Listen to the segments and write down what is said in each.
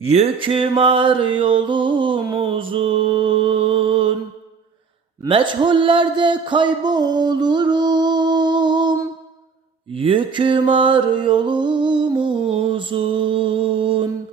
Yüküm ağır yolum uzun. Meçhullerde kaybolurum. Yüküm ağır yolum uzun.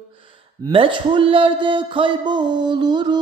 Meçhullerde kaybolurum.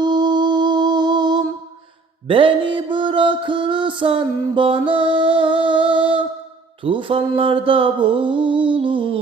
Beni bırakırsan bana Tufanlarda boğulurum.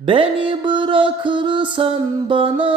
Beni bırakırsan bana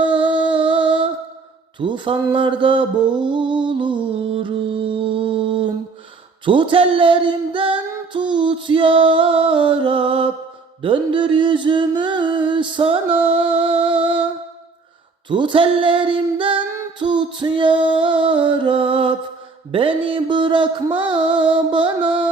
Tufanlarda boğulurum. Tut ellerimden tut ya Rab Döndür yüzümü sana. Tut ellerimden tut ya Rab Beni bırakma bana.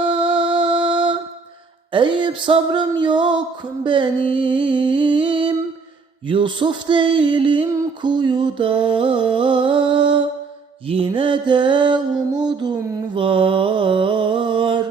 Eyüp sabrım yok benim Yusuf değilim kuyuda Yine de umudum var.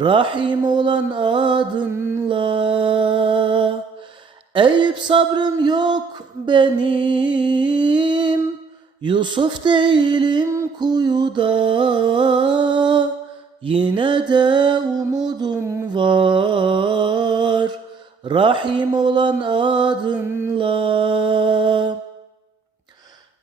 Rahim olan adınla. Eyüp sabrım yok benim Yusuf değilim kuyuda Yine de umudum Rahim olan adınla.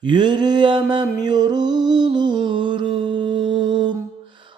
Yürüyemem yorulurum.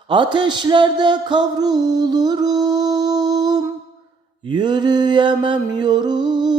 Ateşlerde kavrulurum. Yürüyemem yorulurum.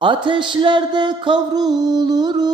Ateşlerde kavrulurum.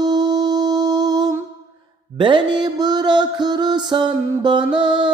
Beni bırakırsan bana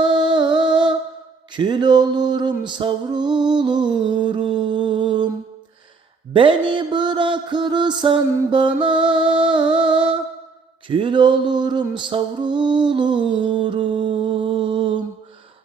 Kül olurum savrulurum. Beni bırakırsan bana Kül olurum savrulurum.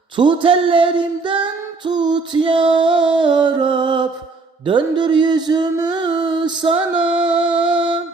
Tut ellerimden tut ya Rab Döndür yüzümü sana.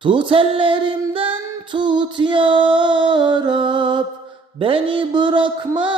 Tut ellerimden tut ya Rab Beni bırakma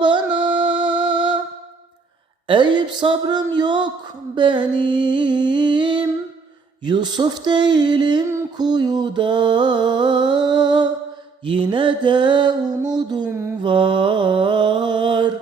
bana. Eyüp sabrım yok benim. Yusuf değilim kuyuda. Yine de umudum var.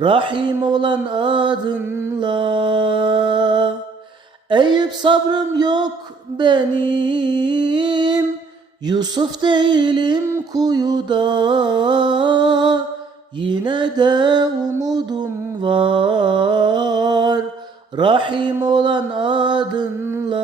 Rahim olan adınla. Eyüp sabrım yok benim Yusuf değilim kuyuda Yine de umudum var. Rahim olan adınla